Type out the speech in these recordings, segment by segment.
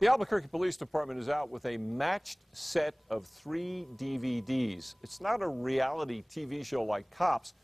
The Albuquerque Police Department is out with a matched set of three DVDs. It's not a reality TV show like Cops,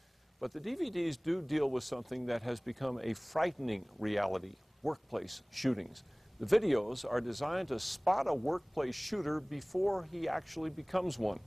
but the DVDs do deal with something that has become a frightening reality workplace shootings. The videos are designed to spot a workplace shooter before he actually becomes one.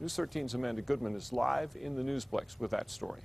News 13's Amanda Goodman is live in the Newsplex with that story.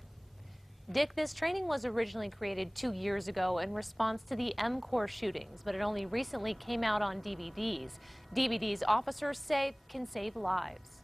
Dick, this training was originally created two years ago in response to the Emcore shootings, but it only recently came out on DVDs. DVDs officers say can save lives.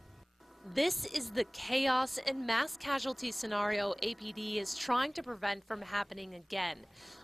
This is the chaos and mass casualty scenario APD is trying to prevent from happening again.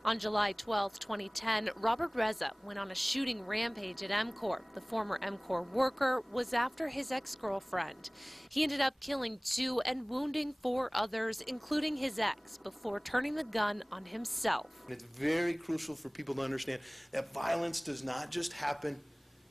On July 12, 2010, Robert Reza went on a shooting rampage at Emcore. The former Emcore worker was after his ex-girlfriend. He ended up killing two and wounding four others, including his ex, before turning the gun on himself. It's very crucial for people to understand that violence does not just happen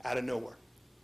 out of nowhere.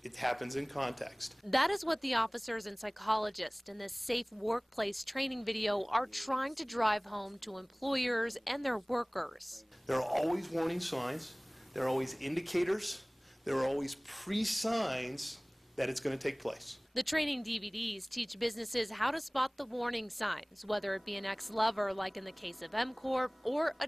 It happens in context. That is what the officers and psychologists in this safe workplace training video are trying to drive home to employers and their workers. There are always warning signs, there are always indicators, there are always pre-signs that it's going to take place. The training DVDs teach businesses how to spot the warning signs, whether it be an ex-lover like in the case of Emcore or a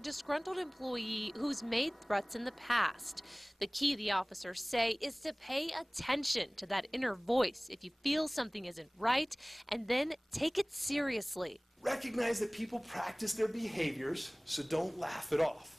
disgruntled employee who's made threats in the past. The key, the officers say, is to pay attention to that inner voice if you feel something isn't right and then take it seriously. Recognize that people practice their behaviors, so don't laugh it off.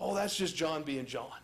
Oh, that's just John being John.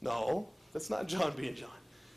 No, that's not John being John.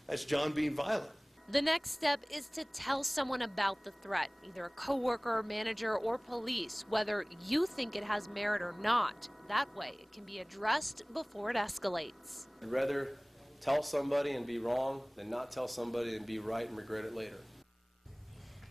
That's John being violent. The next step is to tell someone about the threat, either a coworker, manager, or police, whether you think it has merit or not. That way, it can be addressed before it escalates. I'd rather tell somebody and be wrong than not tell somebody and be right and regret it later.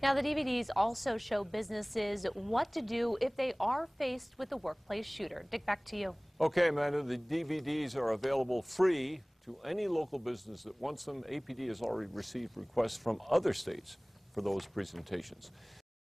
Now, the DVDs also show businesses what to do if they are faced with a workplace shooter. Dick, back to you. Okay, Amanda, the DVDs are available free to any local business that wants them. APD has already received requests from other states for those presentations.